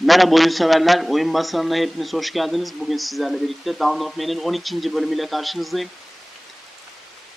Merhaba oyun severler, oyun masalına hepiniz hoş geldiniz. Bugün sizlerle birlikte Dawn of Man'in 12. bölümüyle karşınızdayım.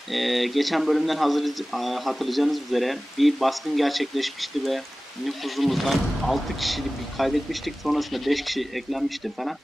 Ee, geçen bölümden hazır, hatırlayacağınız üzere bir baskın gerçekleşmişti ve nüfuzumuzdan 6 kişi bir kaybetmiştik. Sonrasında 5 kişi eklenmişti falan.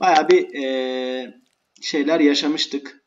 Baya bir e, şeyler yaşamıştık.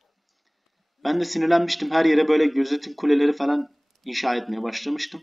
Ben de sinirlenmiştim. Her yere böyle gözetim kuleleri falan inşa etmeye başlamıştım.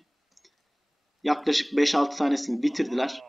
Yaklaşık 5-6 tanesini bitirdiler.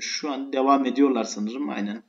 Şu an devam ediyorlar sanırım. Aynen.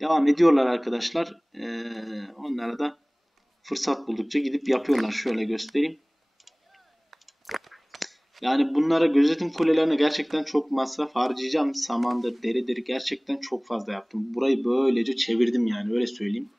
Devam ediyorlar arkadaşlar. Ee, onlara da fırsat buldukça gidip yapıyorlar. Şöyle göstereyim. Yani bunlara gözetim kulelerine gerçekten çok masraf harcayacağım. Samandır, deridir gerçekten çok fazla yaptım. Burayı böylece çevirdim yani öyle söyleyeyim.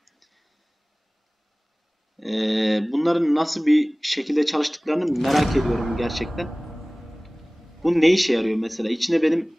Ee, bunların nasıl bir şekilde çalıştıklarını merak ediyorum gerçekten. Bu ne işe yarıyor mesela? İçine benim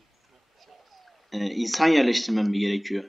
e, insan yerleştirmem mi gerekiyor?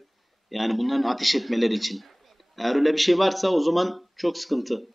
Yani bunların ateş etmeleri için. Eğer öyle bir şey varsa o zaman çok sıkıntı.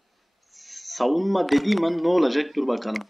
Savunma dediğim an ne olacak? Dur bakalım.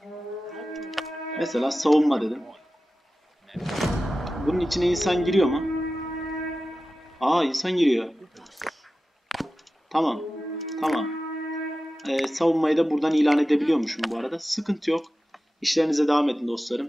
Mesela savunma dedim. Bunun içine insan giriyor mu? Aa insan giriyor. Tamam. Tamam. Ee, savunmayı da buradan ilan edebiliyormuşum bu arada. Sıkıntı yok. İşlerinize devam edin dostlarım.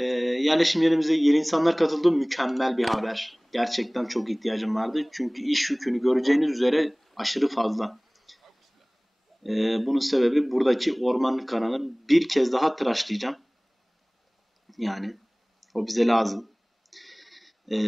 Ee, yerleşim yerimize yeni insanlar katıldı. Mükemmel bir haber. Gerçekten çok ihtiyacım vardı. Çünkü iş yükünü göreceğiniz üzere aşırı fazla. Ee, bunun sebebi buradaki ormanlık kanalını bir kez daha tıraşlayacağım. Yani o bize lazım. Ee,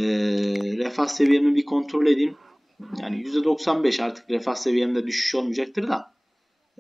refah seviyemi bir kontrol edeyim. Yani %95 artık refah seviyemde düşüş olmayacaktır da.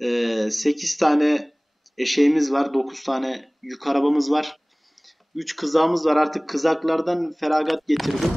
Ee, 8 tane eşeğimiz var. 9 tane yük arabamız var. 3 kızağımız var. Artık kızaklardan feragat getirdim.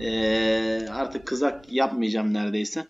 Ee, artık kızak yapmayacağım neredeyse.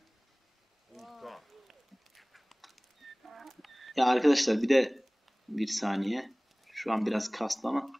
Ya arkadaşlar bir de bir saniye. Şu an biraz kastı ama.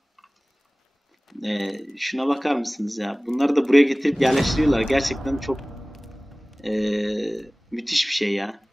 Ee, şuna bakar mısınız ya? Bunları da buraya getirip yerleştiriyorlar. Gerçekten çok ee, müthiş bir şey ya.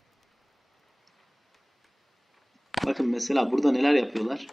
Bakın mesela burada neler yapıyorlar.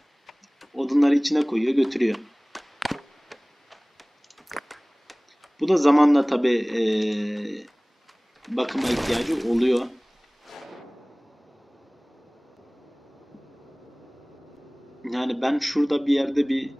Odunları içine koyuyor götürüyor. Bu da zamanla tabi e, bakıma ihtiyacı oluyor. Yani ben şurada bir yerde bir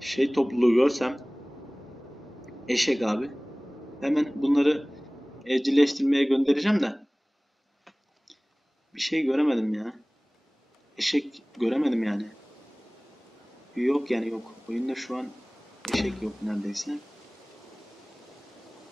şey topluluğu görsem eşek abi hemen bunları evcilleştirmeye göndereceğim de bir şey göremedim ya. Eşek göremedim yani. Yok yani yok. Oyunda şu an eşek yok neredeyse.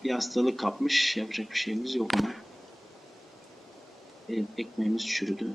Bir hastalık kapmış. Yapacak bir şeyimiz yok ona. Ekmeğimiz çürüdü.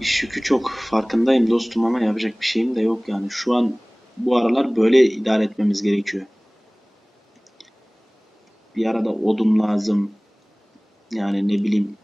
İş yükü çok farkındayım dostum ama yapacak bir şeyim de yok yani. Şu an bu aralar böyle idare etmemiz gerekiyor. Bir arada odun lazım. Yani ne bileyim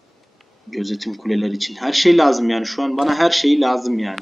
gözetim kuleler için. Her şey lazım yani. Şu an bana her şey lazım yani.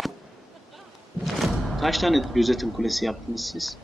Kaç tane gözetim kulesi yaptınız siz?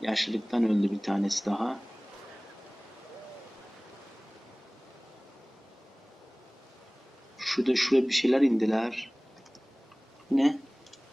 Yaşlılıktan öldü bir tanesi daha. Şurada şuraya bir şeyler indiler. Ne?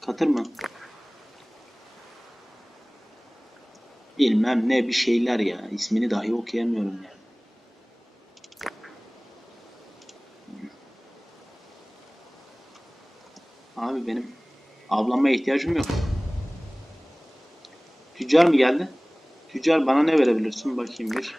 Katır mı? Bilmem ne bir şeyler ya. İsmini dahi okuyamıyorum yani. Abi benim avlanmaya ihtiyacım yok. Tüccar mı geldi? Tüccar bana ne verebilirsin? Bakayım bir.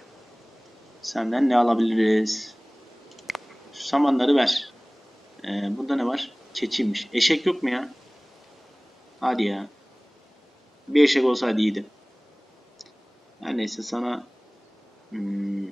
Senden ne alabiliriz? Şu samanları ver. Ee, burada ne var? Keçiymiş. Eşek yok mu ya? Hadi ya. Bir eşek olsaydı iyiydi. Her neyse sana hmm,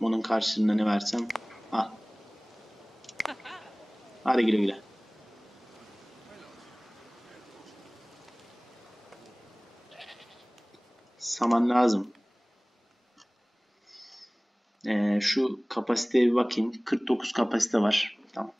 onun karşılığında ne versem al. Hadi güle güle. Saman lazım. Ee, şu kapasiteye bir bakayım. 49 kapasite var. Tamam.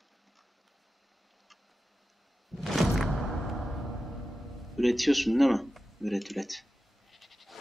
Üretiyorsun değil mi? Üret üret.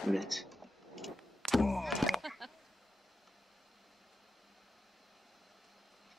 Üret.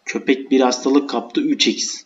Köpek bir hastalık kaptı 3x.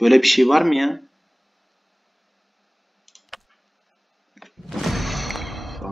Böyle bir şey var mı ya?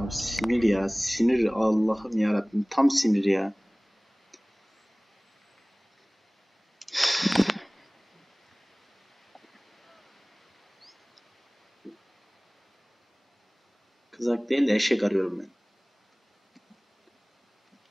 Abi sinir ya. Sinir Allah'ım yarabbim. Tam sinir ya. Kızak değil de eşek arıyorum ben.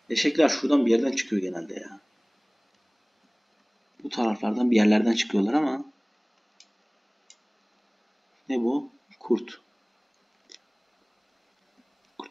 Eşekler şuradan bir yerden çıkıyor genelde ya. Bu taraflardan bir yerlerden çıkıyorlar ama ne bu? Kurt.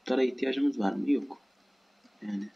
Kurtlara ihtiyacımız var mı? Yok. Yani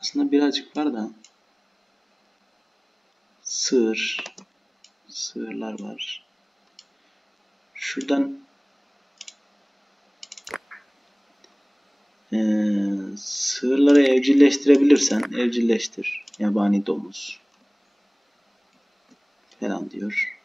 aslında birazcık var da sığır sığırlar var. Şuradan ee, sığırları evcilleştirebilirsen evcilleştir. Yabani domuz falan diyor.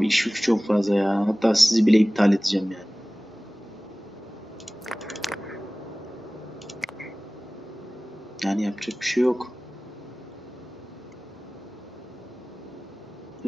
Abi iş yükü çok fazla ya. Hatta sizi bile iptal edeceğim yani. Yani yapacak bir şey yok.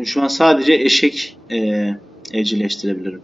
Şu an sadece eşek e, evcilleştirebilirim.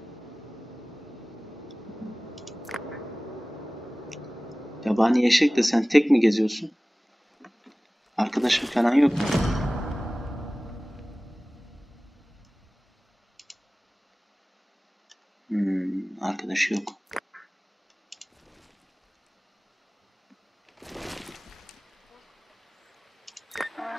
Yabani eşek de sen tek mi geziyorsun? Arkadaşın falan yok mu? Arkadaşı yok.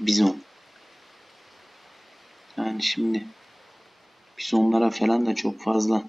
Bizon. Yani şimdi bizonlara falan da çok fazla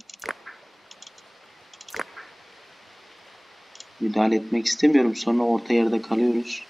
müdahale etmek istemiyorum. Sonra orta yerde kalıyoruz.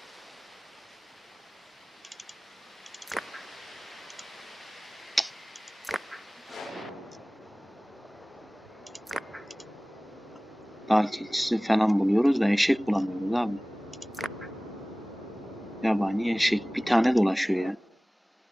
Dağ keçisi falan buluyoruz da eşek bulamıyoruz abi. Yabani eşek. Bir tane dolaşıyor ya.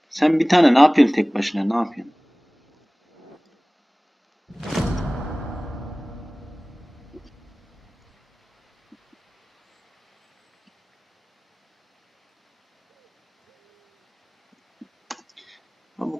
Sen bir tane ne yapıyorsun tek başına? Ne yapıyorsun?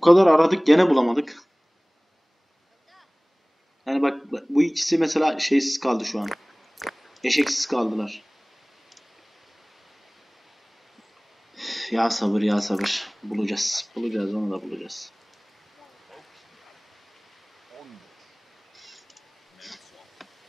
Bu kadar aradık gene bulamadık. Yani bak bu ikisi mesela şeysiz kaldı şu an. Eşeksiz kaldılar. Ya sabır ya sabır. Bulacağız. Bulacağız onu da bulacağız.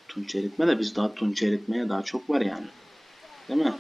Tunç eritme de biz daha tunç eritmeye daha çok var yani. Değil mi?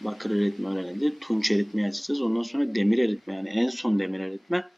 Bakır eritme öğrenildi. Tunç eritmeye açacağız. Ondan sonra demir eritme yani en son demir eritme.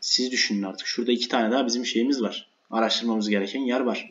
Siz düşünün artık. Şurada iki tane daha bizim şeyimiz var. Araştırmamız gereken yer var.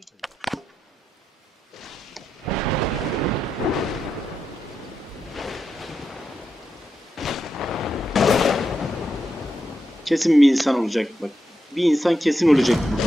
Kesin bir insan olacak bak. Bir insan kesin olacak burada.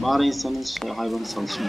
Mağara insanın hayvanı çalışma.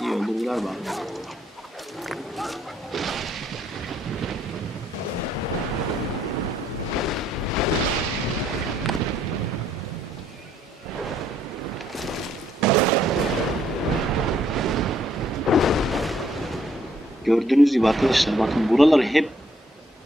İyi öldürdüler bana. Gördüğünüz gibi arkadaşlar bakın buraları hep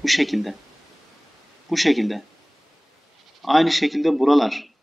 bu şekilde. Bu şekilde. Aynı şekilde buralar.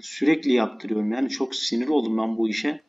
Sürekli yaptırıyorum. Yani çok sinir oldum ben bu işe.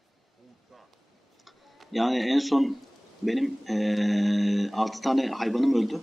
Yani en son benim ee, 6 tane hayvanım öldü.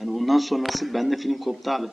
Yani ondan sonrası bende film koptu abi.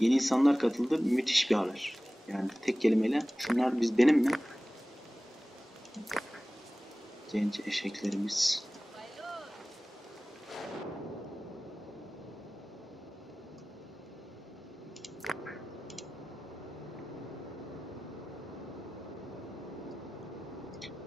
Yeni insanlar katıldı. Müthiş bir haber. Yani tek kelimeyle şunlar biz benim mi? Genç eşeklerimiz.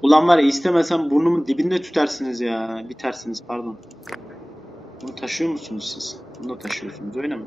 Ulan var ya istemesem burnumun dibinde tütersiniz ya. Bitersiniz pardon. Bunu taşıyor musunuz siz? Bunu da taşıyorsunuz öyle mi?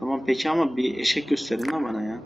Tamam peki ama bir eşek gösterin bana ya.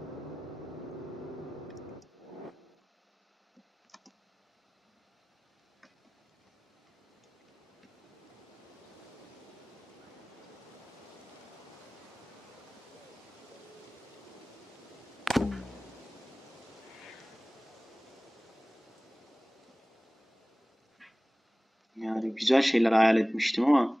Yani güzel şeyler hayal etmiştim ama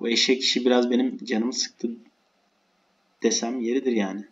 bu eşek işi biraz benim canımı sıktı desem yeridir yani.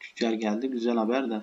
Tüccar geldi. Güzel haber de.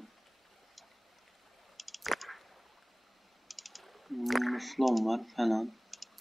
Muflon var falan.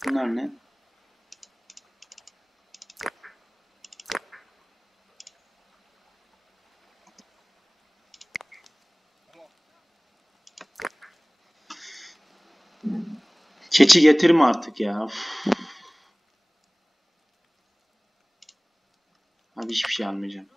Bunlar ne? Keçi getirme artık ya. Uf. Abi hiçbir şey almayacağım.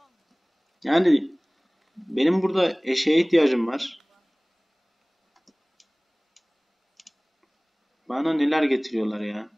Yani benim burada eşeğe ihtiyacım var. Bana neler getiriyorlar ya.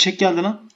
Eşek geldi lan.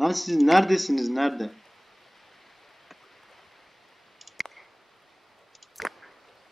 Lan siz neredesiniz? Nerede?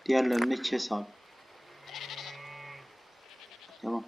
Diğerlerini kes abi. Tamam.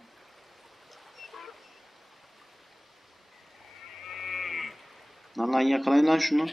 Lan lan yakalayın lan şunu.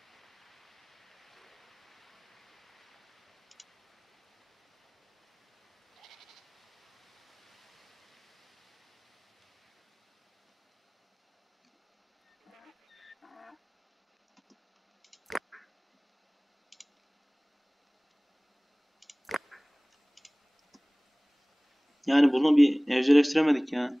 Yani bunu bir evcilleştiremedik ya.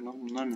Lan bunlar ne?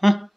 Hah.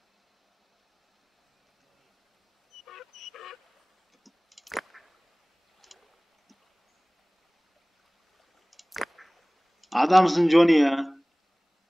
Adamsın Johnny ya.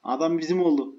Adam bizim oldu.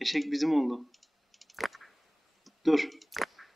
Eşek bizim oldu. Dur.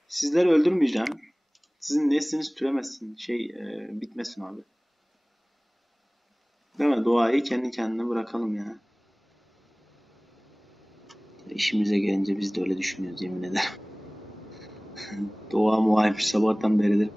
Sizleri öldürmeyeceğim. Sizin nesliniz türemesin. Şey e, bitmesin abi. Değil mi? Doğayı kendi kendine bırakalım ya. İşimize gelince biz de öyle düşünüyoruz yemin ederim. Doğa muaymış sabahtan beridir.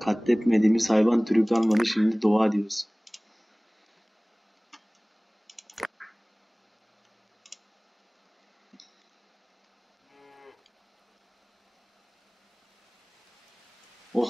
Katletmediğimiz hayvan türü kalmadı şimdi doğa diyoruz.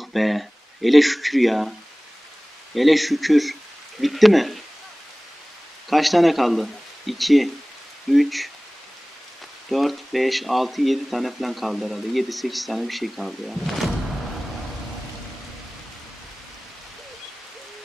Oh be. Ele şükür ya. Ele şükür. Bitti mi? Kaç tane kaldı? 2, 3, 4, 5, 6, 7 tane falan kaldı herhalde. 7, 8 tane bir şey kaldı ya.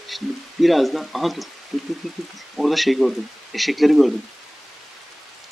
Şimdi birazdan... Aha. Dur dur dur dur. dur. Orada şey gördüm. Eşekleri gördüm.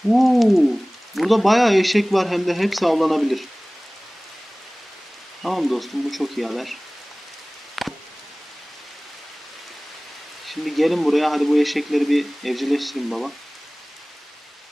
Uuu. Burada bayağı eşek var hem de hepsi avlanabilir. Tamam dostum bu çok iyi haber. Şimdi gelin buraya hadi bu eşekleri bir evcilleştirin baba.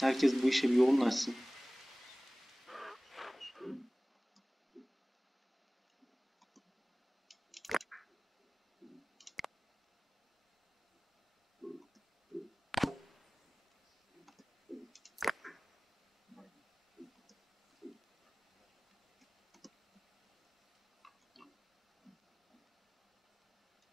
Herkes bu işe bir yoğunlaşsın.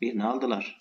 Birini aldılar.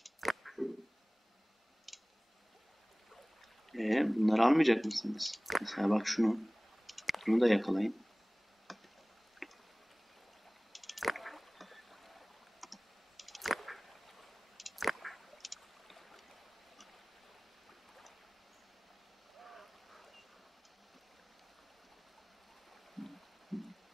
Ee, bunları almayacak mısınız? Mesela bak şunu. Bunu da yakalayın.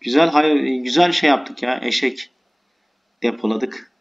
Güzel hayır güzel şey yaptık ya. Eşek depoladık.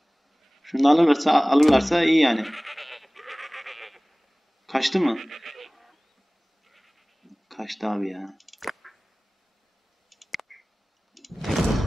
Şunu alırlarsa alırlarsa iyi yani. Kaçtı mı? Kaçtı abi ya. Tekrar.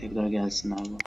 Tekrar gelsin abi.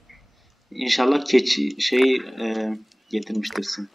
İnşallah keçi şey e, getirmiştirsin.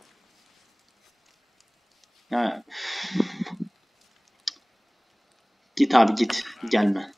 Ya. Git abi git. Gelme.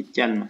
Git gelme.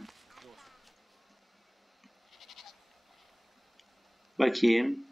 Bakayım.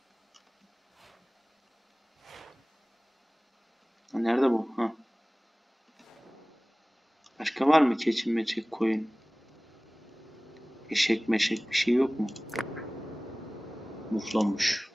Nerede bu? Ha. Başka var mı keçi meçek koyun? Eşek meşek bir şey yok mu? Muflonmuş.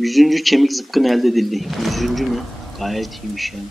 Yüzüncü kemik zıpkın elde edildi. Yüzüncü mü? Gayet iyiymiş yani.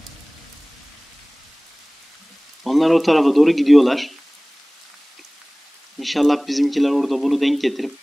Onlar o tarafa doğru gidiyorlar. İnşallah bizimkiler orada bunu denk getirip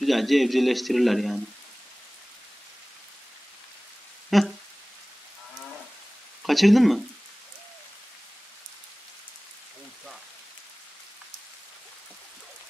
güzelce evcilleştirirler yani. Heh. Kaçırdın mı?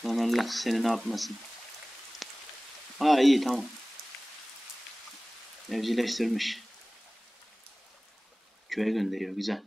Lan Allah seni ne yapmasın. Ha iyi tamam. Evcilleştirmiş. Köye gönderiyor. Güzel.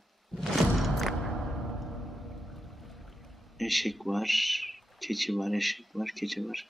Eşek var. Keçi var. Eşek var. Keçi var.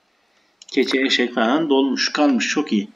Keçi eşek falan dolmuş. Kalmış. Çok iyi.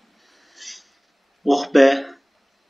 Oh be.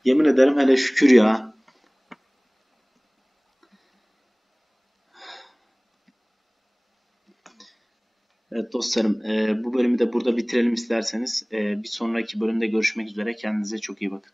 Yemin ederim hele şükür ya. Dostlarım e, bu bölümü de burada bitirelim isterseniz. E, bir sonraki bölümde görüşmek üzere. Kendinize çok iyi bakın.